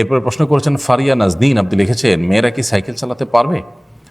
এরপরে প্রশ্ন করেছেন, ফারিয়া নাজদিন, আপনি লিখেছেন, মেয়েরা কি সাইকেল চালাতে পারবে?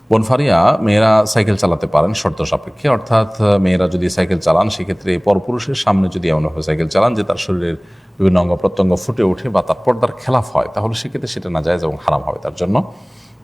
বোন ফারিয়া, মেয়েরা সাইকেল চালাতে পারেন, শর্ত সাপেক্ষে। অর্থাৎ মেয়েরা যদি সাইকেল চালান, সেক্ষেত্রে পরপুরুষের সামনে যদি এমনভাবে সাইকেল চালান যে তার শরীরের বিভিন্ন অঙ্গ প্রত্যঙ্গ ফুটে ওঠে বা তার পর্দার খেলাফ হয়, তাহলে সেক্ষেত্রে সেটা না যায় এবং হারাম হবে তার জন্য।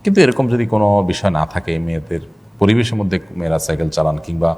কিন্তু এরকম যদি কোনো বিষয় না থাকে, মেয়েদের পরিবেশের মধ্যে মেয়েরা সাইকেল চালান কিংবা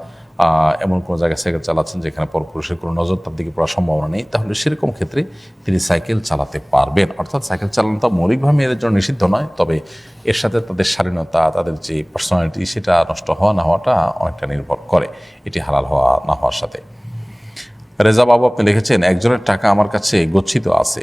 এমন কোনো জায়গায় সাইকেল চালাচ্ছেন যেখানে পরপুরুষের কোনো নজর তার দিকে পড়ার সম্ভাবনা নেই, তাহলে সেরকম ক্ষেত্রে তিনি সাইকেল চালাতে পারবেন। অর্থাৎ সাইকেল চালানোটা মৌলিকভাবে মেয়েদের জন্য নিষিদ্ধ নয়, তবে এর সাথে তাদের স্বাধীনতা তাদের যে পার্সোনালিটি সেটা নষ্ট হওয়া না হওয়াটা অনেকটা নির্ভর করে, এটি হালাল হওয়া না হওয়ার সাথে। রেজা বাবু আপনি লিখেছেন, একজনের টাকা আমার কাছে গচ্ছিত আছে,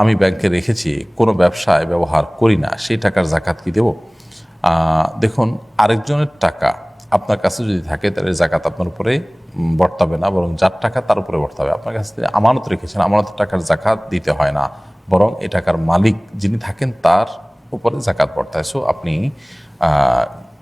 আমি ব্যাংকে রেখেছি, কোনো ব্যবসায় ব্যবহার করি না, সেই টাকার জাকাত কি দেব? দেখুন, আরেকজনের টাকা আপনার কাছে যদি থাকে, তাহলে জাকাত আপনার উপরে বর্তাবে না, বরং যার টাকা তার উপরে বর্তাবে। আপনার কাছে যদি আমানত রেখেছেন আমানতের টাকার জাকাত দিতে হয় না, বরং এ টাকার মালিক যিনি থাকেন, তার উপরে জাকাত বর্তায়। সো, আপনি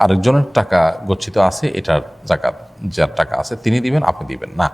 আরেকজনের টাকা গচ্ছিত আছে, এটার জাকাত, যার টাকা আছে, তিনি দিবেন, আপনি দিবেন না।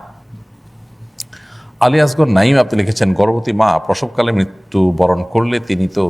আলী আসগর নাইম আপনি লিখেছেন, গর্ভবতী মা, প্রসবকালে মৃত্যু বরণ করলে তিনি তো,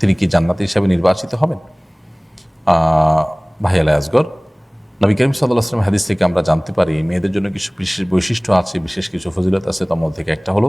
তিনি কি জান্নাতি হিসাবে নির্বাচিত হবেন? আহ, ভাই আলী আসগর নবী করিম সাল্লাহ হাদিস থেকে আমরা জানতে পারি মেয়েদের জন্য কিছু বিশেষ বৈশিষ্ট্য আছে বিশেষ কিছু ফজিলত আছে। তার মধ্যে থেকে একটা হলো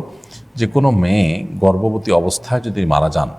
যে কোনো মেয়ে গর্ভবতী অবস্থায় যদি মারা যান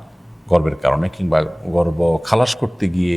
গর্বের কারণে কিংবা গর্ব খালাস করতে গিয়ে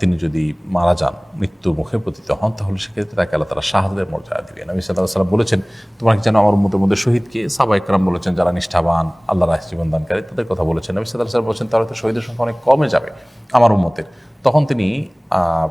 তিনি যদি মারা যান মৃত্যু মুখে পতিত হন তাহলে সেক্ষেত্রে তাকে আল্লাহ তারা শাহাদের মর্যাদা দিবেন। নবী সাল্লাহ সাল্লাম বলেছেন তোমার জানো আমার মধ্যে মধ্যে শহীদকে সাবাইকরাম বলেছেন যারা নিষ্ঠাবান আল্লাহ রাহ জীবন দানকারী তাদের কথা বলেছেন। নবী সাল্লাহ সাল্লাম বলেছেন তাহলে তো শহীদের সংখ্যা অনেক কমে যাবে আমার উম্মতের। তখন তিনি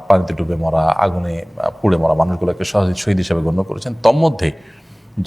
পানিতে ডুবে মরা আগুনে পুড়ে মরা মানুষগুলোকে সহজে শহীদ হিসেবে গণ্য করেছেন। তন্মধ্যে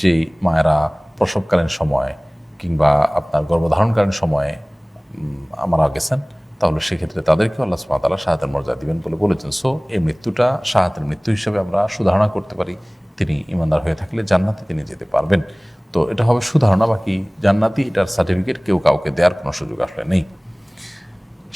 যে মায়েরা প্রসবকালীন সময় কিংবা আপনার গর্ভধারণকালীন সময়ে উম, মারা গেছেন তাহলে সেক্ষেত্রে তাদেরকে আল্লাহ সুমাতালা শাহাতের মর্যাদা দিবেন বলে বলেছেন। সো এই মৃত্যুটা শাহাতের মৃত্যু হিসেবে আমরা সুধারণা করতে পারি। তিনি ইমানদার হয়ে থাকলে জান্নাতে তিনি যেতে পারবেন। তো এটা হবে সুধারণা, বাকি জান্নাতি এটার সার্টিফিকেট কেউ কাউকে দেওয়ার কোনো সুযোগ আসলে নেই।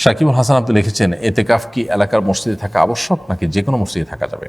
সাকিবুল হাসান আপনি লিখেছেন, এতেকাফ কি এলাকার মসজিদে থাকা আবশ্যক নাকি যে কোনো মসজিদে থাকা যাবে?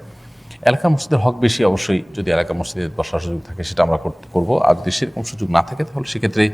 এলাকার মসজিদের হক বেশি অবশ্যই যদি এলাকার মসজিদে বসার সুযোগ থাকে, সেটা আমরা কর- করব। আর যদি সেরকম সুযোগ না থাকে, তাহলে সেক্ষেত্রে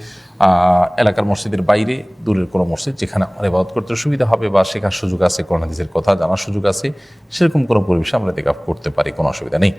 এলাকার মসজিদের বাইরে দূরের কোনো মসজিদ যেখানে আমার ইবাদত করতে সুবিধা হবে বা শেখার সুযোগ আছে করোনাদিসের কথা জানার সুযোগ আছে, সেরকম কোনো পরিবেশে আমরা এতেকাফ করতে পারি, কোনো অসুবিধা নেই।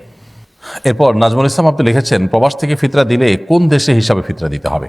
এরপর নাজমুল ইসলাম আপনি লিখেছেন, প্রবাস থেকে ফিতরা দিলে কোন দেশে হিসাবে ফিতরা দিতে হবে?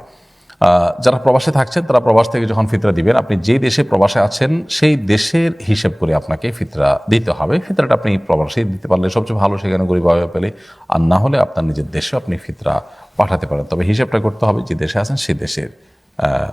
যারা প্রবাসে থাকছেন, তারা প্রবাস থেকে যখন ফিতরা দিবেন, আপনি যে দেশে প্রবাসে আছেন, সেই দেশের হিসেব করে আপনাকে ফিতরা দিতে হবে। ফিতরাটা আপনি প্রবাসে দিতে পারলে সবচেয়ে ভালো, সেখানে গরিব আয় পেলে। আর না হলে আপনার নিজের দেশে আপনি ফিতরা পাঠাতে পারেন। তবে হিসেবটা করতে হবে যে দেশে আছেন সেই দেশের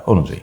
অনুযায়ী।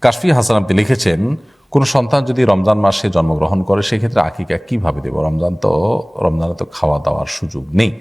কাশফি হাসান আপনি লিখেছেন, কোনো সন্তান যদি রমজান মাসে জন্মগ্রহণ করে, সেক্ষেত্রে আকিকা কীভাবে দেব? রমজান তো, রমজানে তো খাওয়া দাওয়ার সুযোগ নেই।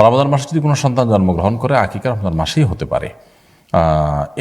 রমজান মাসে যদি কোনো সন্তান জন্মগ্রহণ করে, আকিকা রমজান মাসেই হতে পারে।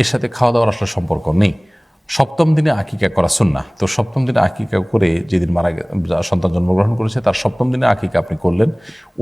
এর সাথে খাওয়া দাওয়ার আসলে সম্পর্ক নেই। সপ্তম দিনে আকিকা করা সুন্না তো সপ্তম দিনে আকিকা করে যেদিন মারা সন্তান জন্মগ্রহণ করেছে, তার সপ্তম দিনে আকিকা আপনি করলেন।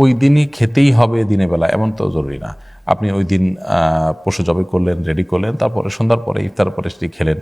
ওই দিনই খেতেই হবে দিনের বেলা, এমন তো জরুরি না। আপনি ওই দিন পশু জবে করলেন রেডি করলেন, তারপরে সন্ধ্যার পরে ইফতার পরে সেটি খেলেন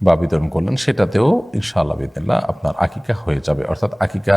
বা বিতরণ করলেন, সেটাতেও ইনশাআল্লাহ বিদিল্লা আপনার আকিকা হয়ে যাবে। অর্থাৎ আকিকা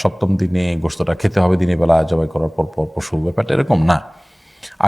সপ্তম দিনে গোস্তটা খেতে হবে দিনের বেলা, জবাই করার পর পর পশু ব্যাপারটা এরকম না।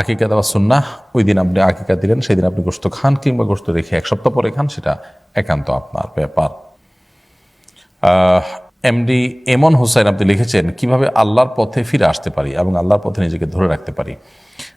আকিকা দেওয়া সুন্না ওই দিন আপনি আকিকা দিলেন, সেই দিন আপনি গোস্ত খান কিংবা গোস্ত রেখে এক সপ্তাহ পরে খান, সেটা একান্ত আপনার ব্যাপার। এমডি এমন হোসেন আপনি লিখেছেন, কীভাবে আল্লাহর পথে ফিরে আসতে পারি এবং আল্লাহর পথে নিজেকে ধরে রাখতে পারি?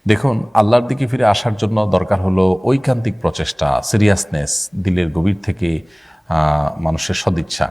দেখুন, আল্লাহর দিকে ফিরে আসার জন্য দরকার হলো ঐকান্তিক প্রচেষ্টা সিরিয়াসনেস দিলের গভীর থেকে মানুষের সদিচ্ছা।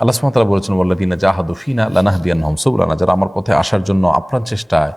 আল্লাহ সুমতালা বলেছেন বল্লাদিনা জাহাদু ফিনা লানাহদিয়ান হমসুবরানা যারা আমার পথে আসার জন্য আপ্রাণ চেষ্টায়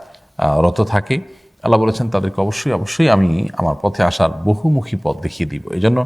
রত থাকে আল্লাহ বলেছেন, তাদেরকে অবশ্যই অবশ্যই আমি আমার পথে আসার বহুমুখী পথ দেখিয়ে দিব। এই জন্য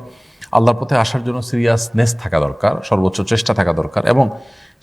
আল্লাহর পথে আসার জন্য সিরিয়াসনেস থাকা দরকার, সর্বোচ্চ চেষ্টা থাকা দরকার এবং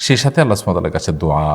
সেই সাথে আল্লাহ সুমতালের কাছে দোয়া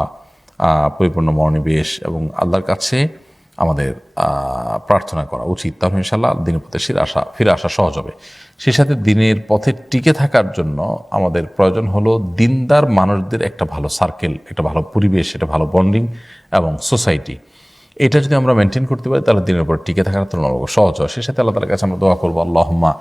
পরিপূর্ণ মনোনিবেশ এবং আল্লাহর কাছে আমাদের প্রার্থনা করা উচিত। তাহলে ইনশাল্লাহ দিনের পথে ফিরে আসা ফিরে আসা সহজ হবে। সেই সাথে দিনের পথে টিকে থাকার জন্য আমাদের প্রয়োজন হলো দিনদার মানুষদের একটা ভালো সার্কেল একটা ভালো পরিবেশ, একটা ভালো বন্ডিং এবং সোসাইটি এটা যদি আমরা মেনটেন করতে পারি, তাহলে দিনের পর টিকে থাকার তুলনামূলক সহজ হয়। সেই সাথে আল্লাহ তালার কাছে আমরা দোয়া করব, আল্লাহম্মা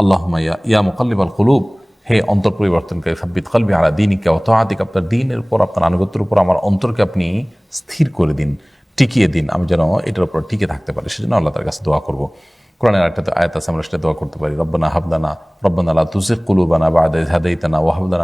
আল্লাহম্মা ইয়া ইয়া মুকাল্লিব আল কুলুব, হে অন্তর পরিবর্তনকারী, সাব্বিত কলবি আলা দিনিকা অত আদিক আপনার দিনের উপর, আপনার আনুগত্যের উপর, আমার অন্তরকে আপনি স্থির করে দিন, টিকিয়ে দিন, আমি যেন এটার উপর টিকে থাকতে পারি। সেজন্য আল্লাহ তার কাছে দোয়া করব। কোরআনের একটা আয়াত আছে, আমরা সেটা দোয়া করতে পারি। রব্বানা হাবদানা রব্বানা লা তুজিক কুলুবানা বা ইয হাদাইতানা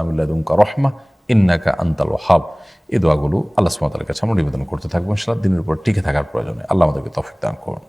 মিন লাদুনকা রাহমা ইন্নাকা আন্তাল হাব এই দোয়াগুলো আল্লাহ সুমতালের কাছে আমরা নিবেদন করতে থাকব ইনশাল্লাহ দিনের উপর টিকে থাকার প্রয়োজনে আল্লাহ আমাদেরকে তফিক দান করুন।